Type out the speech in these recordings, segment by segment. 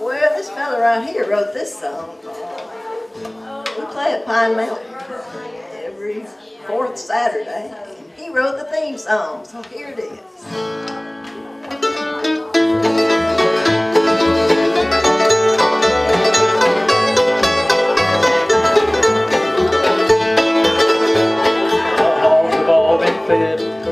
Well, this fella right here wrote this song. We play at Pine Mountain every fourth Saturday. He wrote the theme song, so here it is.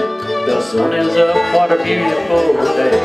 The sun is up, what a beautiful day.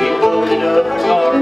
Keep loading up the car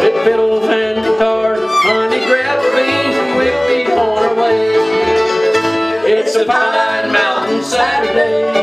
with fiddles and guitars. Honey, and on our way. It's a Pine Mountain Saturday.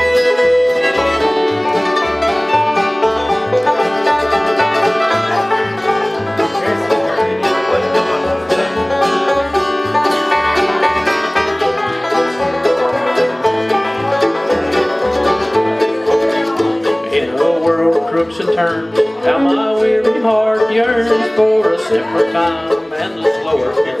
How my weary heart yearns for a simpler time and the slower start.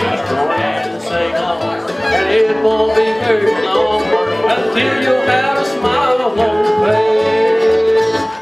Just go ahead and sing on, and it won't be very long until you'll have a smile on your face.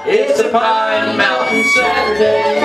It's a Pine Mountain Saturday.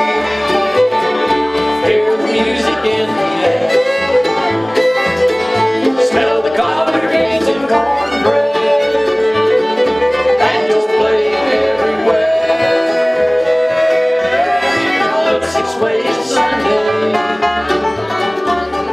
Look six ways to Sunday.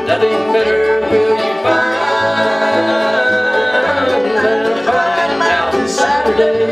Nothing better will you find than a Pine Mountain Saturday.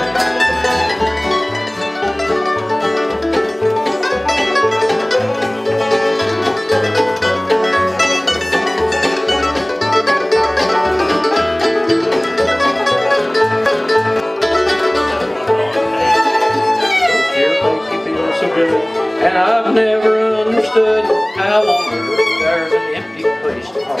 And I've never understood how on earth there's an empty place to park.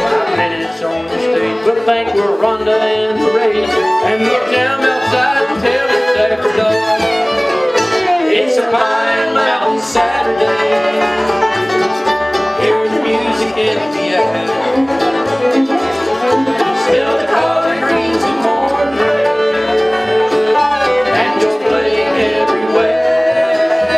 Five minutes on the stage, we'll think we're Rhonda and the Rage,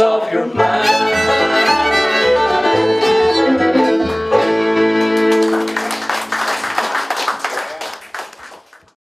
Off your mind.